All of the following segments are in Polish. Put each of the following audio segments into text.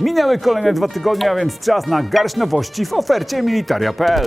Minęły kolejne dwa tygodnie, a więc czas na garść nowości w ofercie militaria.pl.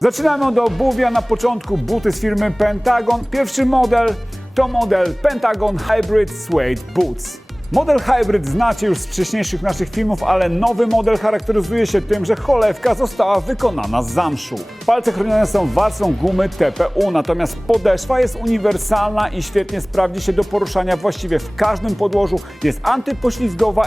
Zaczynamy od obuwia. Na początku buty z firmy Pentagon. Pierwszy model to model Pentagon Hybrid Suede Boots. Model Hybrid znacie już z wcześniejszych naszych filmów, ale nowy model charakteryzuje się tym, że cholewka została wykonana z zamszu. Palce chronione są warstwą gumy TPU, natomiast podeszwa jest uniwersalna i świetnie sprawdzi się do poruszania właściwie w każdym podłożu. Jest antypoślizgowa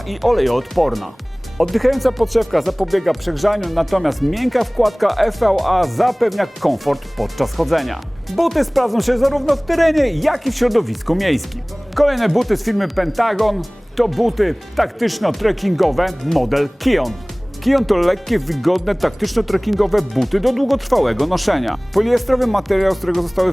i olejoodporna. Oddychająca podszewka zapobiega przegrzaniu, natomiast miękka wkładka FVA zapewnia komfort podczas chodzenia. Buty sprawdzą się zarówno w terenie, jak i w środowisku miejskim. Kolejne buty z firmy Pentagon to buty taktyczno-trekkingowe model Kion. Kion to lekkie, wygodne, taktyczno-trekkingowe buty do długotrwałego noszenia. Poliestrowy materiał, z którego zostały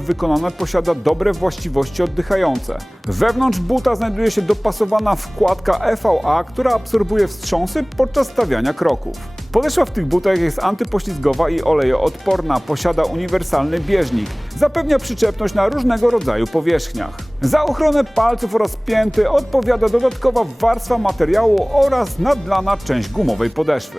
wykonane, posiada dobre właściwości oddychające. Wewnątrz buta znajduje się dopasowana wkładka EVA, która absorbuje wstrząsy podczas stawiania kroków. Podeszwa w tych butach jest antypoślizgowa i olejoodporna, posiada uniwersalny bieżnik, zapewnia przyczepność na różnego rodzaju powierzchniach. Za ochronę palców oraz pięty odpowiada dodatkowa warstwa materiału oraz nadlana część gumowej podeszwy.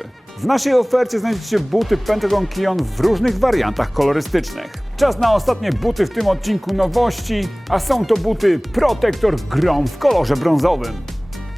W naszej ofercie znajdziecie buty Pentagon Kion w różnych wariantach kolorystycznych. Czas na ostatnie buty w tym odcinku nowości, a są to buty Protector Grom w kolorze brązowym.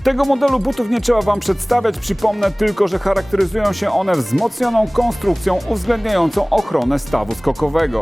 Tego modelu butów nie trzeba Wam przedstawiać, przypomnę tylko, że charakteryzują się one wzmocnioną konstrukcją uwzględniającą ochronę stawu skokowego.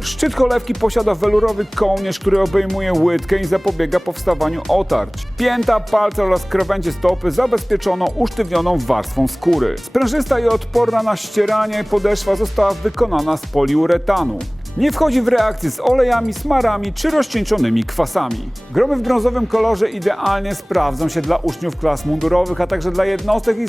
Szczyt cholewki posiada welurowy kołnierz, który obejmuje łydkę i zapobiega powstawaniu otarć. Pięta, palce oraz krawędzie stopy zabezpieczono usztywnioną warstwą skóry. Sprężysta i odporna na ścieranie podeszwa została wykonana z poliuretanu. Nie wchodzi w reakcję z olejami, smarami czy rozcieńczonymi kwasami. Gromy w brązowym kolorze idealnie sprawdzą się dla uczniów klas mundurowych, a także dla jednostek i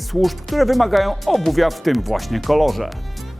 służb, które wymagają obuwia w tym właśnie kolorze.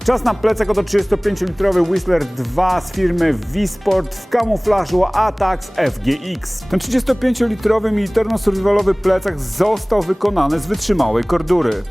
Czas na plecak oto 35-litrowy Whistler 2 z firmy V-Sport w kamuflażu Atax FGX. Ten 35-litrowy militarno-survivalowy plecak został wykonany z wytrzymałej kordury.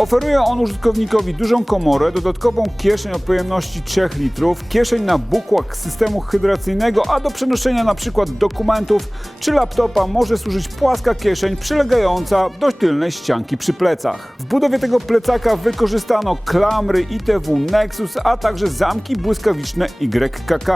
Oferuje on użytkownikowi dużą komorę, dodatkową kieszeń o pojemności 3 litrów, kieszeń na bukłak systemu hydracyjnego, a do przenoszenia np. dokumentów czy laptopa może służyć płaska kieszeń przylegająca do tylnej ścianki przy plecach. W budowie tego plecaka wykorzystano klamry ITW Nexus, a także zamki błyskawiczne YKK.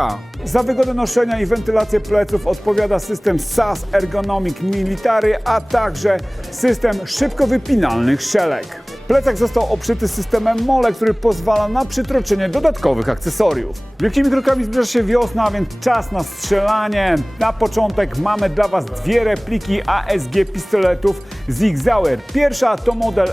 Za wygodę noszenia i wentylację pleców odpowiada system SAS Ergonomic Military, a także system szybko wypinalnych szelek. Plecak został obszyty systemem MOLE, który pozwala na przytroczenie dodatkowych akcesoriów. Wielkimi krokami zbliża się wiosna, a więc czas na strzelanie. Na początek mamy dla Was dwie repliki ASG pistoletów Zig Zauer. Pierwsza to model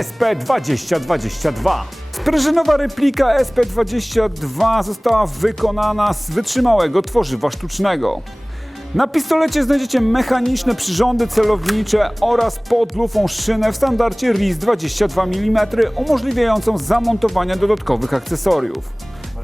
SP2022. Sprężynowa replika SP22 została wykonana z wytrzymałego tworzywa sztucznego. Na pistolecie znajdziecie mechaniczne przyrządy celownicze oraz pod lufą szynę w standardzie RIS 22 mm umożliwiającą zamontowanie dodatkowych akcesoriów.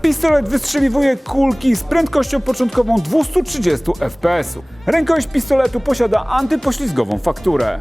Pistolet wystrzeliwuje kulki z prędkością początkową 230 fps. Rękojeść pistoletu posiada antypoślizgową fakturę.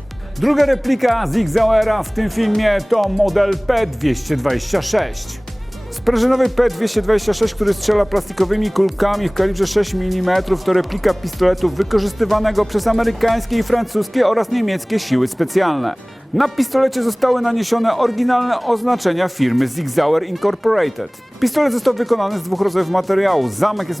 Druga replika Zig Zauera w tym filmie to model P226. Sprężynowy P226, który strzela plastikowymi kulkami w kalibrze 6 mm, to replika pistoletu wykorzystywanego przez amerykańskie i francuskie oraz niemieckie siły specjalne. Na pistolecie zostały naniesione oryginalne oznaczenia firmy Zig Zauer Incorporated. Pistolet został wykonany z dwóch rodzajów materiału. Zamek jest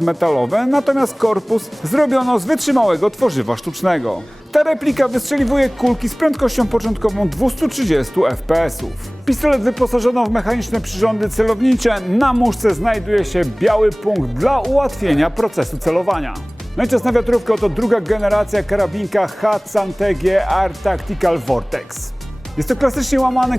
metalowy, natomiast korpus zrobiono z wytrzymałego tworzywa sztucznego. Ta replika wystrzeliwuje kulki z prędkością początkową 230 fps. Pistolet wyposażono w mechaniczne przyrządy celownicze. Na muszce znajduje się biały punkt dla ułatwienia procesu celowania. No i czas na wiatrówkę, oto druga generacja karabinka Hudson TGR Tactical Vortex. Jest to klasycznie łamany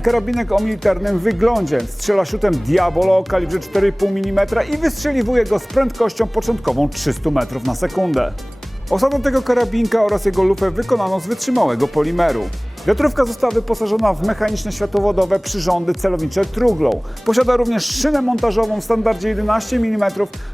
karabinek o militarnym wyglądzie. Strzela szutem Diabolo o kalibrze 4,5 mm i wystrzeliwuje go z prędkością początkową 300 metrów na sekundę. Osadę tego karabinka oraz jego lufę wykonano z wytrzymałego polimeru. Wiatrówka została wyposażona w mechaniczne światłowodowe przyrządy celownicze Truglow. Posiada również szynę montażową w standardzie 11 mm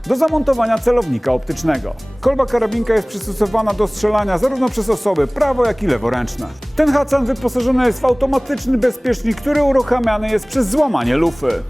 do zamontowania celownika optycznego. Kolba karabinka jest przystosowana do strzelania zarówno przez osoby prawo, jak i leworęczne. Ten Hudson wyposażony jest w automatyczny bezpiecznik, który uruchamiany jest przez złamanie lufy.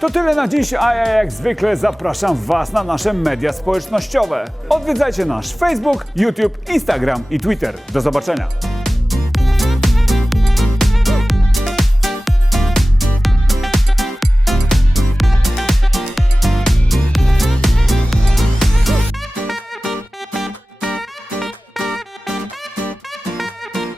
To tyle na dziś, a ja jak zwykle zapraszam Was na nasze media społecznościowe. Odwiedzajcie nasz Facebook, YouTube, Instagram i Twitter. Do zobaczenia.